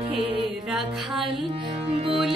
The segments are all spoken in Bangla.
চোখে রাখাল বলে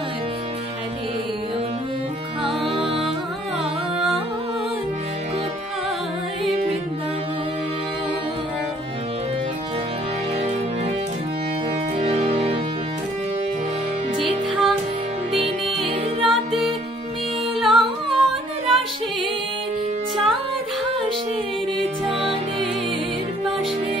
আকাশের চাঁদের পাশে।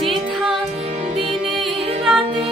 যেথা দিনে রাতে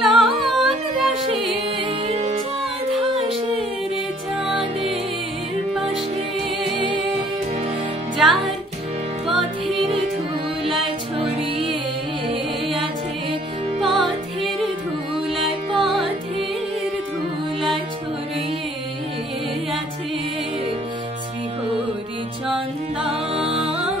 সন্তান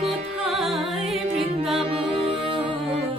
কোথায় বৃন্দাবন?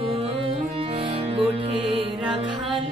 গোঠে রাখাল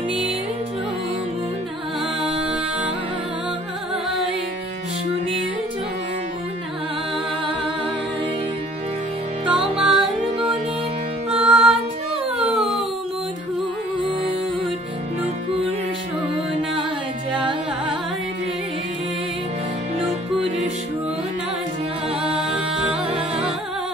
need to.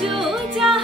酒家